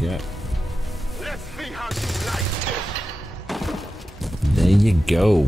Let's see how you like this. There you go.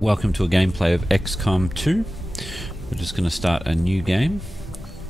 Welcome to a gameplay of XCOM 2. We're just going to start a new game.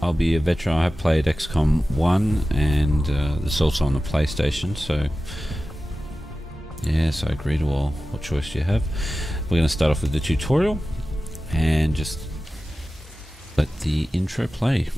I'll be a veteran. I have played XCOM 1 and uh, this also on the PlayStation, so yes, I agree to all. What choice do you have? We're going to start off with the tutorial and just let the intro play.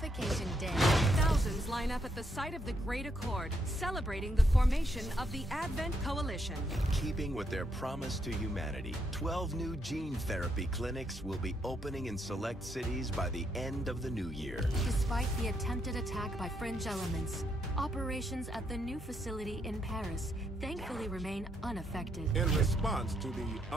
Unification Day. Thousands line up at the site of the Great Accord, celebrating the formation of the Advent Coalition. Keeping with their promise to humanity, 12 new gene therapy clinics will be opening in select cities by the end of the new year. Despite the attempted attack by fringe elements, operations at the new facility in Paris thankfully remain unaffected. In response to the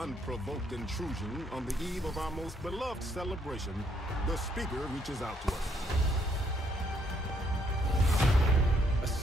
unprovoked intrusion on the eve of our most beloved celebration, the speaker reaches out to us.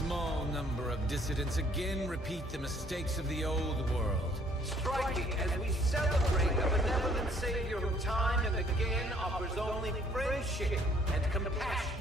Small number of dissidents again repeat the mistakes of the old world. Striking as we celebrate the benevolent savior who time and again offers only friendship and compassion.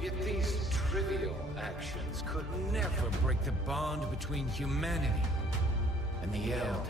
Yet these trivial actions could never break the bond between humanity and the Elders.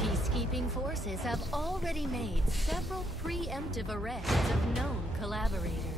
Peacekeeping forces have already made several preemptive arrests of known collaborators.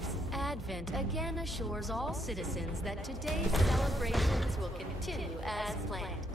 Advent again assures all citizens that today's celebrations will continue as planned.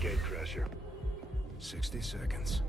Gate crasher. 60 seconds.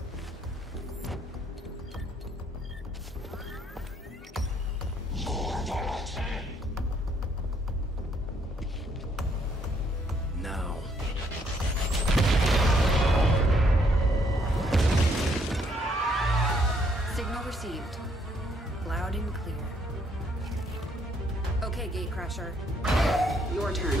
Your turn.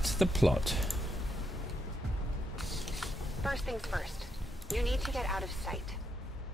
That's the plot. First things first. You need to get out of sight.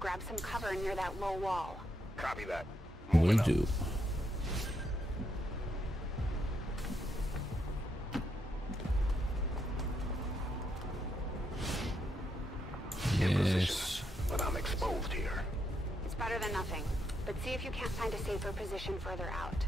Grab some cover near that low wall. Copy that. Will do. In. Yes. But I'm exposed here. It's better than nothing. But see if you can't find a safer position further out.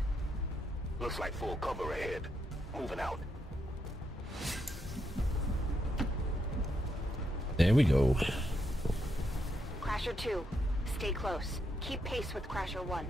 Looks like full cover ahead. Moving out. There we go. Crasher 2, stay close. Keep pace with Crasher 1.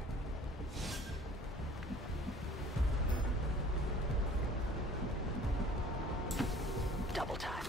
Double time.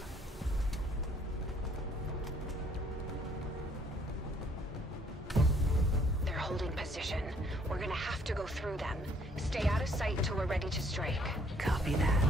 They're holding position. We're gonna have to go through them. Stay out of sight until we're ready to strike. Copy that.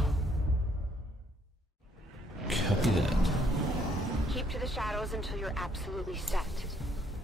Copy that. Keep to the shadows until you're absolutely set.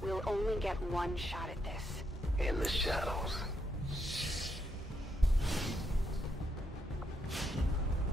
We'll only get one shot at this. In the shadows.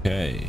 Okay.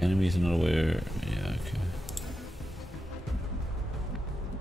Enemies are not aware. Yeah, okay.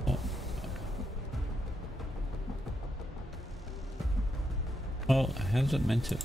Oh. Oh, how's it meant to?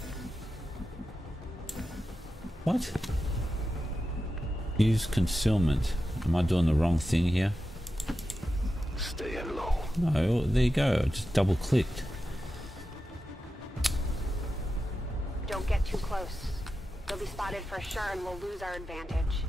What? Use concealment. Am I doing the wrong thing here? Staying low. No, there you go. I just double clicked. Don't get too close. They'll be spotted for sure and we'll lose our advantage.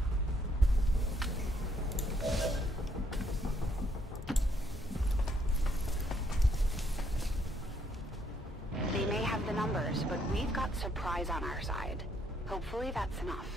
They may have the numbers, but we've got surprise on our side. Hopefully that's enough.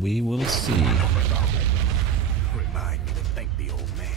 We will see. Remind me to thank the old man.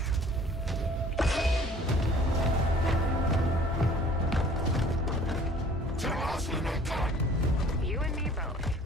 You and me both.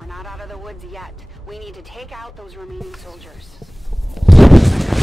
We're not out of the woods yet. We need to take out those remaining soldiers.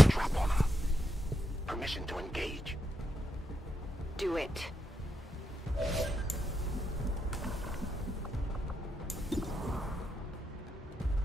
Drop on him. Permission to engage. Do it.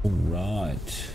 All right.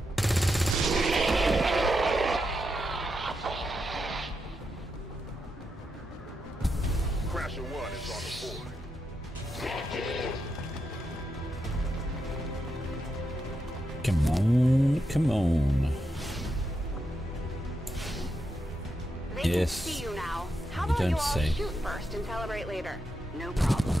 Shoot first and celebrate later? No problem.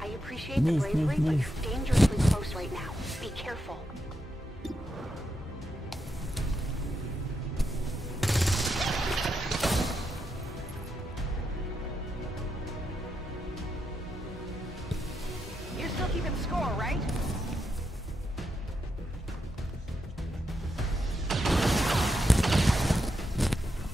I appreciate the bravery, move, but move.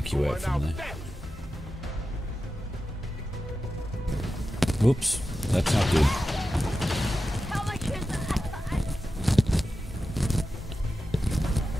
Reckon I can take you out from there. Whoops, that's not good.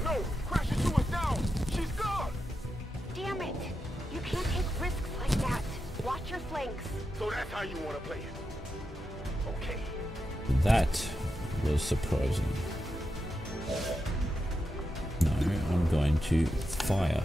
No! Crasher 2 is down! She's gone! Damn it! You can't take risks like that. Watch your flanks. So that's how you want to play it. Okay. That was surprising. No, I'm going to fire.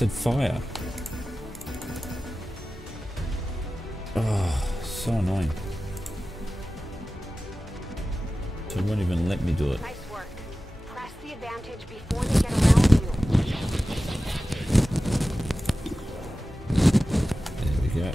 Said fire. Oh, so annoying. So it won't even let me do it. Nice work. Press the advantage before they get around you. There we go.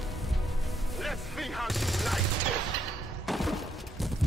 Let's see how you like this.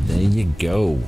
There you go.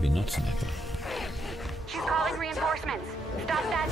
Maybe not sniper. She's calling reinforcements. Stop that.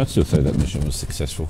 I'd still say that mission was successful.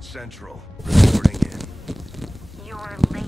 Central, reporting in. You're late.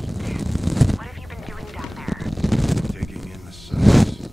What have you been doing down there? Taking in the sights.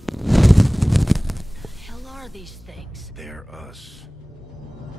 hell are these things? They're us.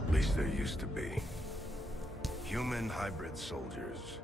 At least they used to be. Human hybrid soldiers.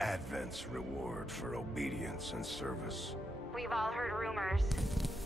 Advent's reward for obedience and service. We've all heard rumors.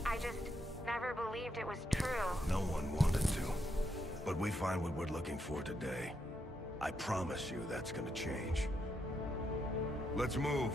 I just never believed it was true. No one wanted to. But we find what we're looking for today. I promise you that's gonna change. Let's move.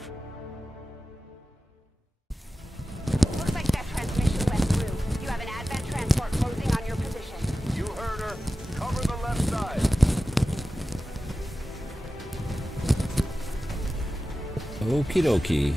Okie dokie.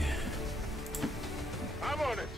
I'm on it.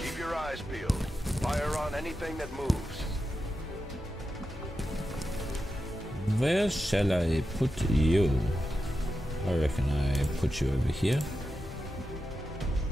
Keep your eyes peeled. Fire on anything that moves. where shall I put you? I reckon I put you over here.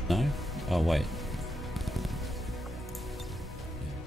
No? Oh wait.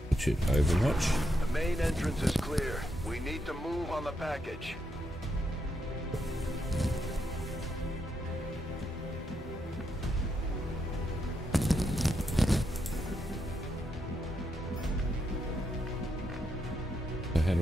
Put you Overwatch. The main entrance is clear. We need to move on the package.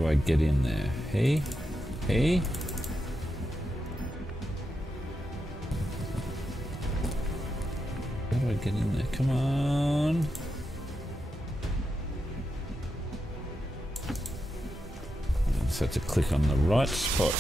Do I get in there? Hey? Hey? How do I get in there? Come on. I just have to click on the right spot.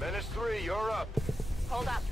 Menace 3, you're up. Hold up.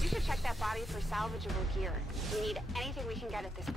You should check that body for salvageable gear. We need anything we can get at this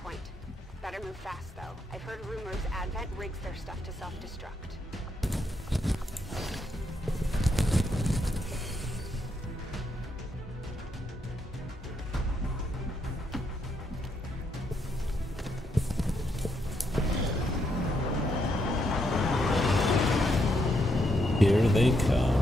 heard rumors Advent rigs their stuff to self-destruct. Here they come.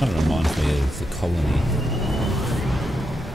I don't mind me of the colony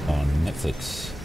on Netflix.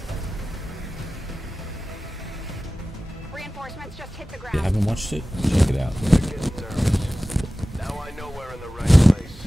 You haven't watched it, check it out. They're getting nervous. Now I know we're in the right place.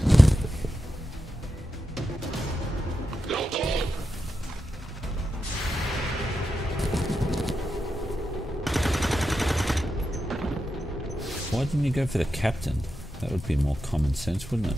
Why didn't you go for the captain? That would be more common sense, wouldn't it?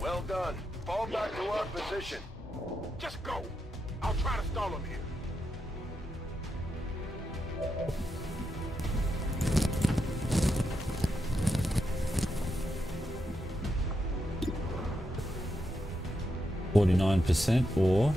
Well done. Fall back to our position. Just go. I'll try to stall him here. Forty-nine percent, or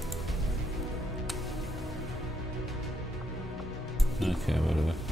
okay, whatever.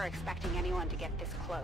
Never expecting anyone to get this close.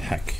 Hack.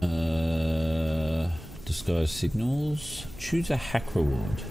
Uh, disguise signals. Choose a hack reward.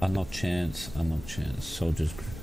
Unlock chance. Unlock chance. Soldiers. gr-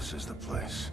This is the place.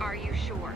Are you sure?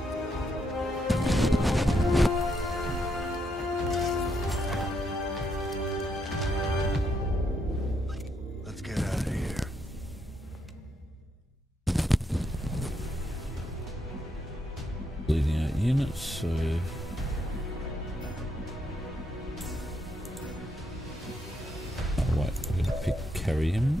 Carry him.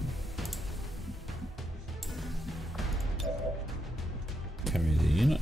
Carry the unit.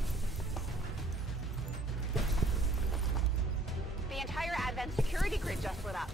The entire Advent security grid just lit up.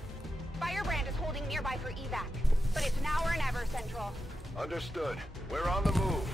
Firebrand is holding nearby for evac, but it's now or never, Central. Understood. We're on the move.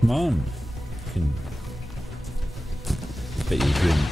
Come on. You can... Bet you couldn't.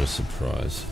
What a surprise.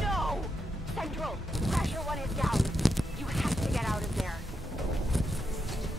No! Central! Crasher 1 is down. You have to get out of there.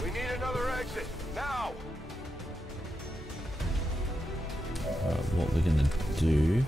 We need another exit. Now! Uh, what we're gonna do.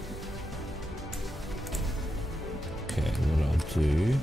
Okay, what I'll do.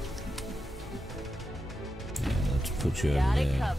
Yeah, let's put you over there.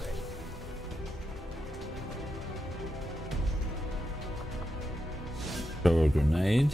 Throw a grenade.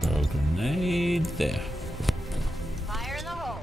Throw a grenade there. Fire in the hole.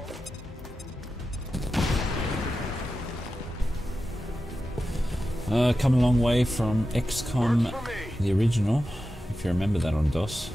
Uh, come a long way from XCOM, the original, if you remember that on DOS.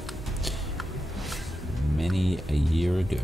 Many a year ago.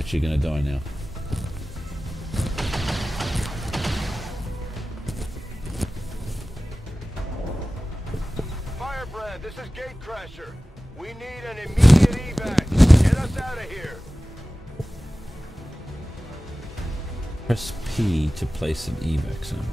Bet you're gonna die now. Firebrand, this is Gatecrasher. We need an immediate evac. Get us out of here. Press P to place an evac zone.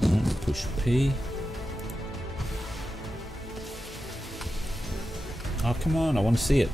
Mm, Push P. Oh, come on, I want to see it.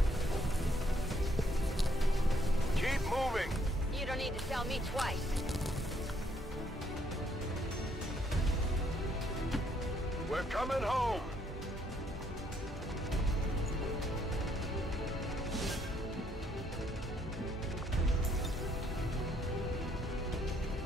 Twice. We're coming home.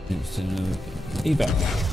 Instant uh, evac.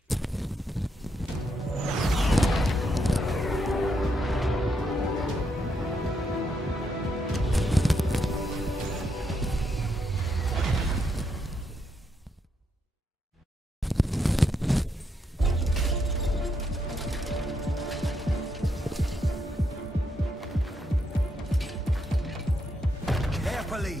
Carefully!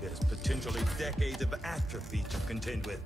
There's potentially decades of atrophy to contend with.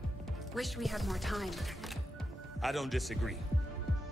Wish we had more time. I don't disagree.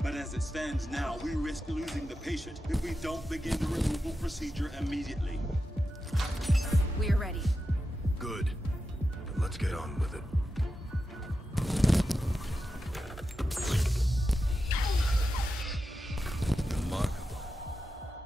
But as it stands now, we risk losing the patient if we don't begin the removal procedure immediately. We're ready. Good. Then let's get on with it. Remarkable.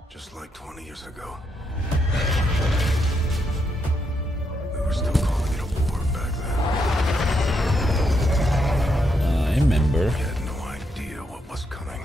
Just like 20 years ago. We were still calling I remember. We had no idea what was coming.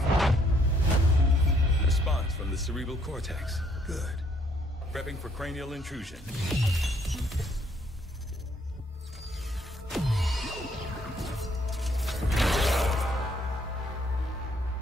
Response from the cerebral cortex. Good. Prepping for cranial intrusion.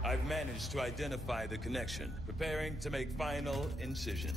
I've managed to identify the connection. Preparing to make final incision.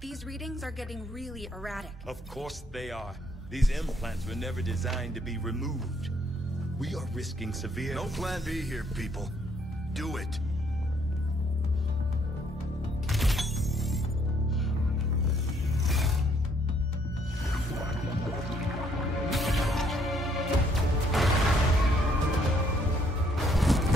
These readings are getting really erratic. Of course they are. These implants were never designed to be removed. We are risking severe... No plan B here, people. Do it.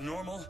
Normal.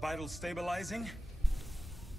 Vital stabilizing.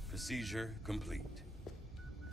Procedure complete.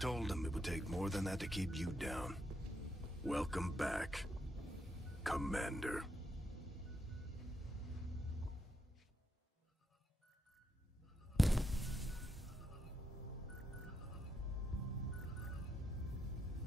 Told them it would take more than that to keep you down. Welcome back. Commander.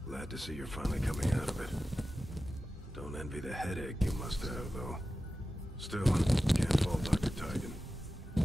Glad to see you're finally coming out of it. Don't envy the headache you must have, though. Still, can't fault Dr. Tygan.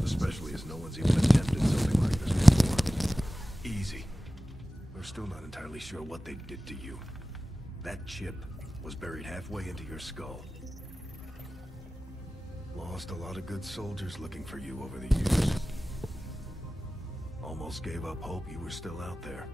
Especially as no one's even attempted something like this before. Easy. We're still not entirely sure what they did to you. That chip was buried halfway into your skull. Lost a lot of good soldiers looking for you over the years. Almost gave up hope you were still out there.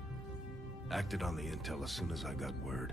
Acted on the intel as soon as I got word.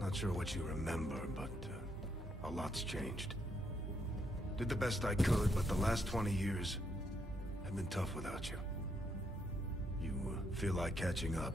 Not sure what you remember, but a lot's changed. Did the best I could, but the last 20 years have been tough without you. You feel like catching up.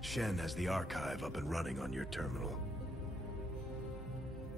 Shen has the archive up and running on your terminal.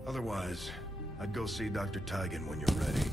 Otherwise, I'd go see Dr. Tygan when you're ready.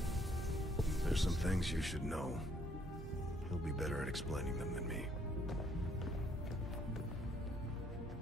There's some things you should know. He'll be better at explaining them than me.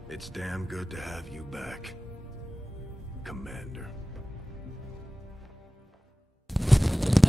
It's damn good to have you back, Commander.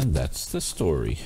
And that's the story.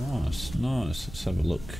Nice, nice. Let's have a look.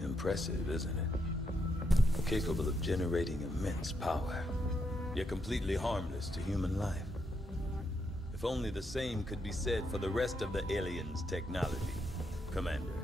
Impressive, isn't it? Capable of generating immense power, yet completely harmless to human life. If only the same could be said for the rest of the aliens' technology, Commander.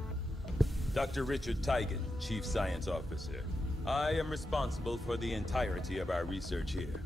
Dr. Richard Tygan, Chief Science Officer. I am responsible for the entirety of our research here,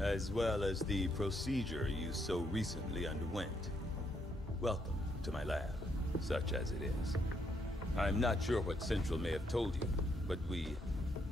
as well as the procedure you so recently underwent. Welcome to my lab, such as it is. I'm not sure what Central may have told you, but we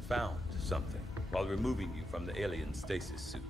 found something while removing you from the alien stasis suit.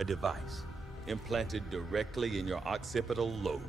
A device implanted directly in your occipital lobe.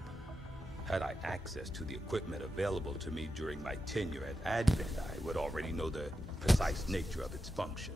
Had I access to the equipment available to me during my tenure at Advent, I would already know the precise nature of its function.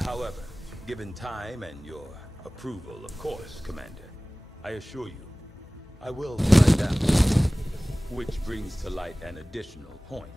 However, given time and your approval, of course, Commander, I assure you, I will find out. Which brings to light an additional point.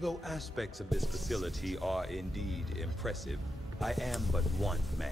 Though aspects of this facility are indeed impressive, I am but one man.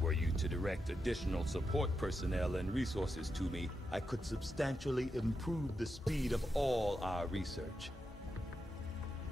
Were you to direct additional support personnel and resources to me, I could substantially improve the speed of all our research.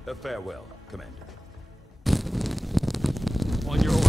A farewell, Commander. On your.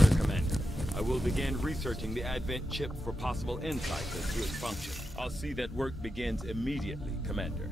I will begin researching the Advent chip for possible insights as to its function. I'll see that work begins immediately, Commander.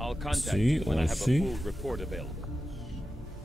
I'll contact See, you when I I have see. a full report available.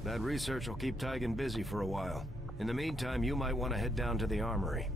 That research will keep Tygan busy for a while. In the meantime, you might want to head down to the armory.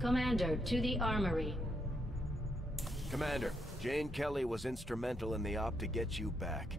Commander, to the armory. Commander, Jane Kelly was instrumental in the op to get you back.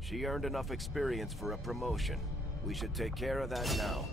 She earned enough experience for a promotion. We should take care of that now.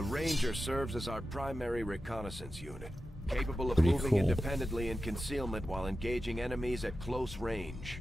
The Ranger serves as our primary reconnaissance unit, capable of Pretty moving cool. independently in concealment while engaging enemies at close range.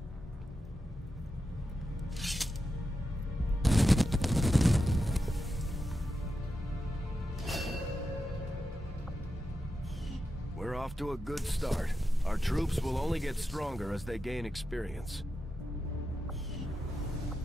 We're off to a good start. Our troops will only get stronger as they gain experience.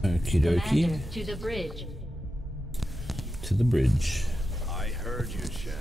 Okie dokie. To the bridge. To the bridge. I heard you, Shen.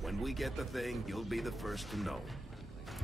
When we get the thing, you'll be the first to know.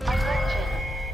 Attention.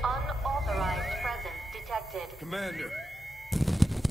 Unauthorized presence detected. Commander,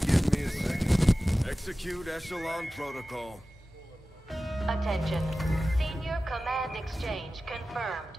give me a second. Execute Echelon Protocol. Attention. Senior command exchange confirmed.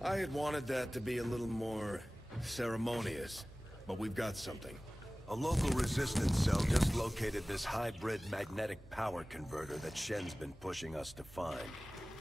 I had wanted that to be a little more ceremonious, but we've got something. A local resistance cell just located this hybrid magnetic power converter that Shen's been pushing us to find.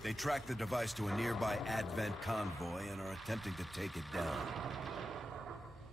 They tracked the device to a nearby Advent convoy and are attempting to take it down.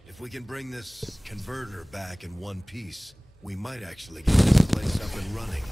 If we can bring this converter back in one piece, we might actually get this place up and running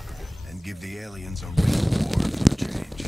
and give the aliens a real war for a change.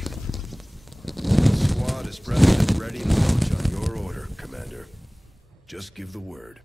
The squad is present and ready to launch on your order, Commander. Just give the word.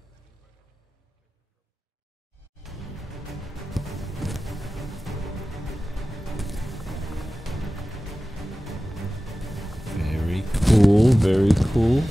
Very cool.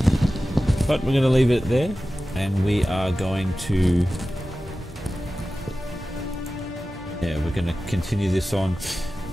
But we're going to leave it there, and we are going to yeah, we're going to continue this on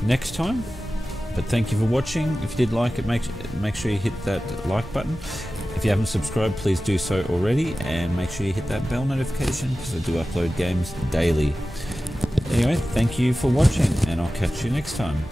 next time. But thank you for watching. If you did like it, make make sure you hit that like button. If you haven't subscribed, please do so already, and make sure you hit that bell notification because I do upload games daily. Anyway, thank you for watching, and I'll catch you next time.